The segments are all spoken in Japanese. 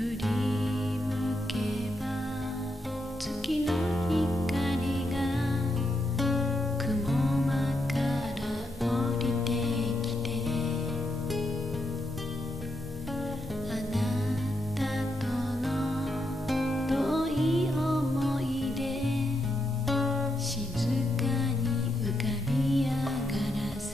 振り向けば月の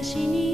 আসেনি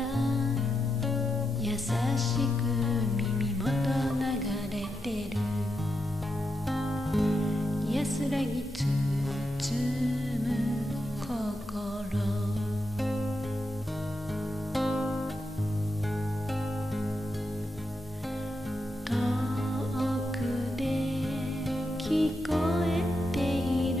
聞こえている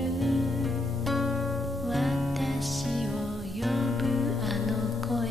私を呼ぶあの声。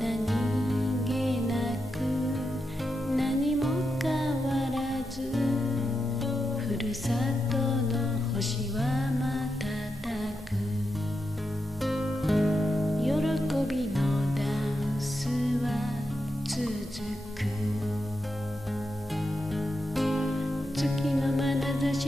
何気なく何も変わらずふるさとの星はまた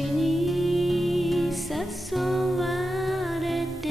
に誘われて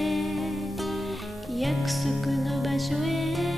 約束の場所へ